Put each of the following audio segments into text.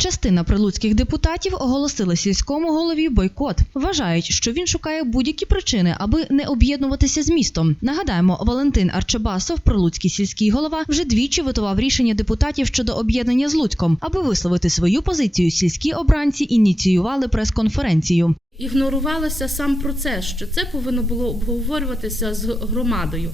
Частина прилуцьких депутатів оголосила сільському голові бойкот. Вважають, що він шукає будь-які причини, аби не об'єднуватися з містом. Нагадаємо, Валентин Арчебасов, прилуцький сільський голова, вже двічі витував рішення депутатів щодо об'єднання з Луцьком. Аби висловити свою позицію, сільські обранці ініціювали прес-конференцію. Ігнорувалося сам процес, що це повинно було обговорюватися з громадою.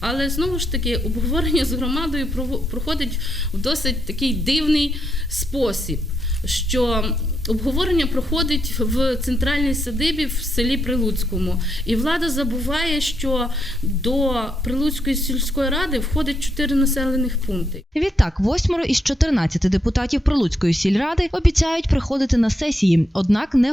Але знову ж таки, обговорення з громадою проходить в досить такий дивний спосіб, що обговорення проходить в центральній садибі в селі Прилуцькому. І влада забуває, що до Прилуцької сільської ради входить чотири населених пункти. Відтак, восьмеро із 14 депутатів Прилуцької сільради обіцяють приходити на сесії, однак не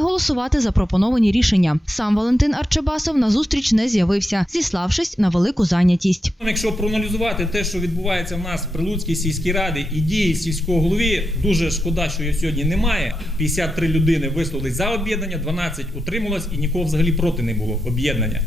голосувати за пропоновані рішення. Сам Валентин Арчебасов на зустріч не з'явився, зіславшись на велику зайнятість. Якщо проаналізувати те, що відбувається в нас в Прилуцькій сільській раді і дії сільського голови, дуже шкода, що його сьогодні немає. 53 людини висловились за об'єднання, 12 утрималось і нікого взагалі проти не було об'єднання.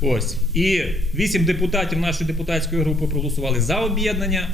Ось. І 8 депутатів нашої депутатської групи проголосували за об'єднання.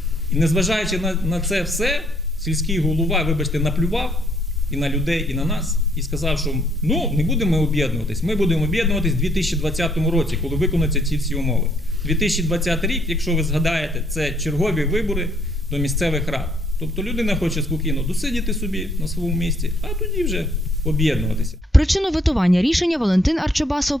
І незважаючи на, на це все, сільський голова, вибачте, наплював і на людей, і на нас, і сказав, що ну не будемо об'єднуватись. Ми будемо об'єднуватись в 2020 році, коли виконуються ці всі умови. 2020 рік, якщо ви згадаєте, це чергові вибори до місцевих рад. Тобто людина хоче спокійно досидіти собі на своєму місці, а тоді вже об'єднуватися. Причину витування рішення Валентин Арчебасов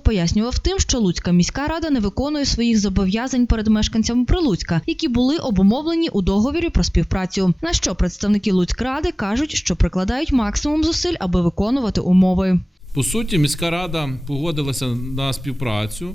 пояснював тим, що Луцька міська рада не виконує своїх зобов'язань перед мешканцями Прилуцька, які були обумовлені у договорі про співпрацю. На що представники Луцькради кажуть, що прикладають максимум зусиль, аби виконувати умови. По суті, міська рада погодилася на співпрацю,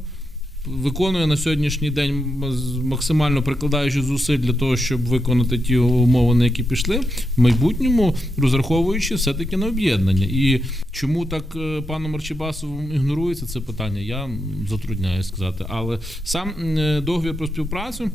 виконує на сьогоднішній день максимально прикладаючи зусиль для того, щоб виконати ті умови, на які пішли, в майбутньому розраховуючи все-таки на об'єднання. І чому так е, паном Арчибасовим ігнорується це питання, я затрудняю сказати. Але сам е, договір про співпрацю.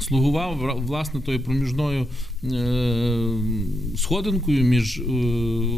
Слугував власне тою проміжною е, сходинкою між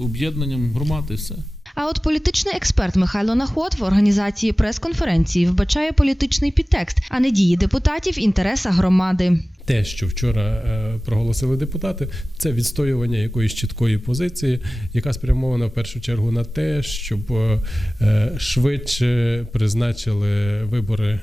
об'єднанням громад і все. А от політичний експерт Михайло Наход в організації прес-конференції вбачає політичний підтекст, а не дії депутатів в інтересах громади. Те, що вчора е, проголосили депутати, це відстоювання якоїсь чіткої позиції, яка спрямована в першу чергу на те, щоб е, е, швидше призначили вибори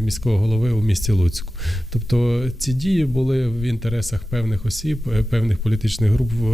міського голови у місті Луцьку. Тобто ці дії були в інтересах певних осіб, певних політичних груп в,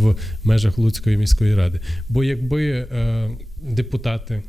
в межах Луцької міської ради. Бо якби е, депутати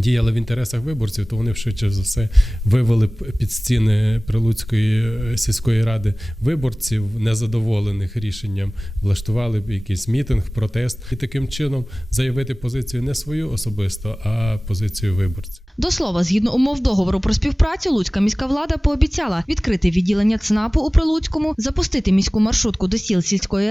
діяли в інтересах виборців, то вони швидше за все вивели під стіни Прилуцької е, сільської ради виборців, незадоволених рішенням, влаштували б якийсь мітинг, протест і таким чином заявити позицію не свою особисто, а позицію виборців. До слова, згідно умов договору про співпрацю, Луцька міська влада пообіцяла відкрити відділення ЦНАПу у Прилуцькому, запустити міську маршрутку до сіл сільської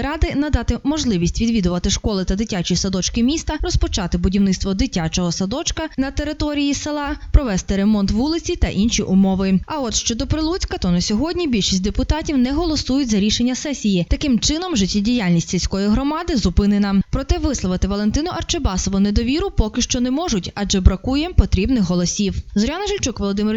ради, надати можливість відвідувати школи та дитячі садочки міста, розпочати будівництво дитячого садочка на території села, провести ремонт вулиці та інші умови. А от щодо Прилуцька, то на сьогодні більшість депутатів не голосують за рішення сесії. Таким чином, життєдіяльність сільської громади зупинена. Проте висловити Валентину Арчебасову недовіру поки що не можуть, адже бракує потрібних голосів. Зоряна Жильчук, Володимир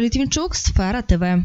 Літвінчук, Сфера ТВ.